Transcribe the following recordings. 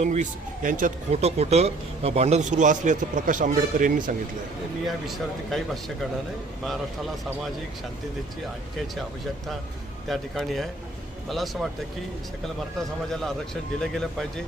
फडणवीस यांच्यात खोटं खोटं भांडण सुरू असल्याचं प्रकाश आंबेडकर यांनी सांगितलं. आहे मी या विषयावरती काही भाष्य करणार नाही. महाराष्ट्राला सामाजिक शांततेची ऐक्याची आवश्यकता त्या ठिकाणी आहे. मला असं वाटतं की सकल मराठा समाजाला आरक्षण दिलं गेलं पाहिजे.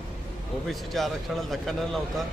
ओबीसीच्या आरक्षणाला धक्का न लावता.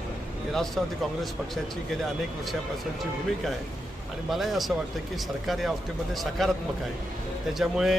ही राष्ट्रवादी काँग्रेस पक्षाची गेल्या अनेक वर्षापासूनची भूमिका आहे. आणि मलाही असं वाटतं की सरकार या बाबतीमध्ये सकारात्मक आहे. त्याच्यामुळे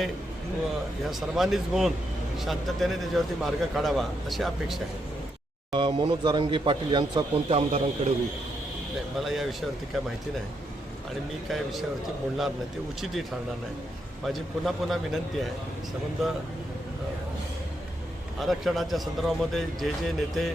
ह्या सर्वांनीच मिळून शांततेने त्याच्यावरती मार्ग काढावा अशी अपेक्षा आहे. मनोज जारंगे पाटील यांचा कोणत्या आमदारांकडे होईल? नाही मला या विषयावरती काय माहिती नाही आणि मी काय विषयावरती बोलणार नाही ते उचितही ठरणार नाही. माझी पुन्हा पुन्हा विनंती आहे संबंध आरक्षणाच्या संदर्भामध्ये जे जे नेते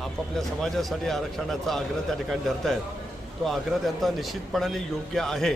आपापल्या समाजासाठी आरक्षणाचा आग्रह त्या ठिकाणी धरत आहेत तो आग्रह त्यांचा निश्चितपणाने योग्य आहे.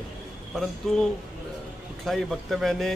परंतु कुठल्याही वक्तव्याने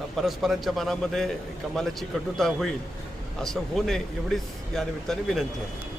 परस्परांच्या मनामध्ये कमालाची कटुता होईल असं होऊ नये एवढीच या निमित्ताने विनंती आहे.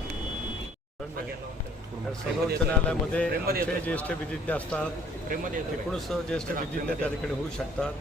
सर्वोच्च न्यायालयामध्ये आमचे ज्येष्ठ विधिज्ञ असतात. एकूणच ज्येष्ठ विधिज्ञ त्या ठिकाणी होऊ शकतात.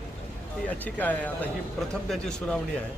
ती याची काय आहे? आता ही प्रथम त्याची सुनावणी आहे.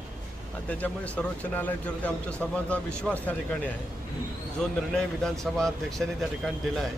आणि त्याच्यामुळे सर्वोच्च न्यायालयाच्यावरती आमच्या सर्वांचा विश्वास त्या ठिकाणी आहे. जो निर्णय विधानसभा अध्यक्षांनी त्या ठिकाणी दिला आहे.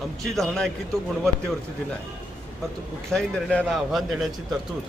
आमची धारणा आहे की तो गुणवत्तेवरती दिला आहे. परंतु कुठल्याही निर्णयाला आव्हान देण्याची तरतूद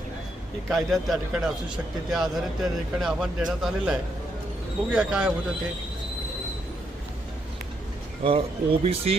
ही कायद्यात त्या ठिकाणी असू शकते. त्या आधारे त्या ठिकाणी आव्हान देण्यात आलेलं आहे. बघूया काय होतं ते. ओबीसी